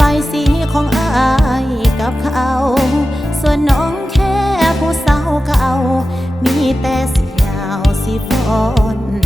บายสีของอายกับเขา ส่วนน้องแค่ผู้สาวเก่า มีแต่สียาวสีฟอน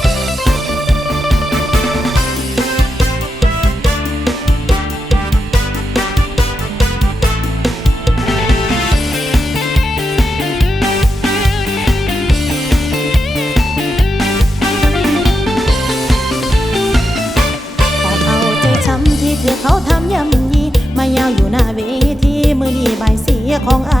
ของอา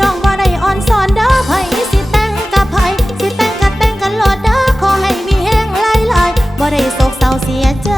น้องว่าได้อ่อนสอนเด้อไผสิแต่งกับไผสิแต่งกับแต่งกันโลดเด้อขอให้มีแห้งหลายๆบ่ได้โศกเศร้าเสียใจ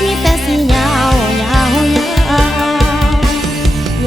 มีแต่สิยาวยาวยา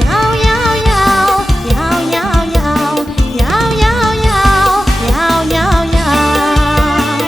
วยาวยาวยาวยาวยาวยาวยาวยาวยาวยาวยาวยาว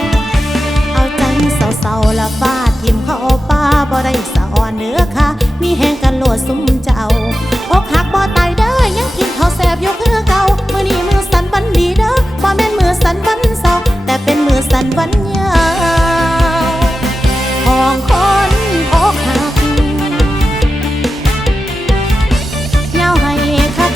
เอาจังเศร้าๆละฟาดทิ่มเข้าป่าบ่ได้สะอ่อนเนื้อค่ะมีแห้งกันโลดสุ่ม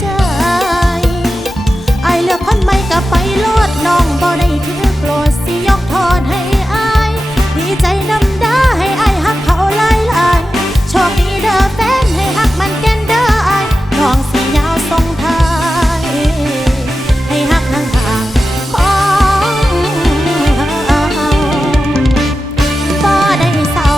ใจไอเลือพันไม่กลับไปลอดน้องบ่ได้เธอ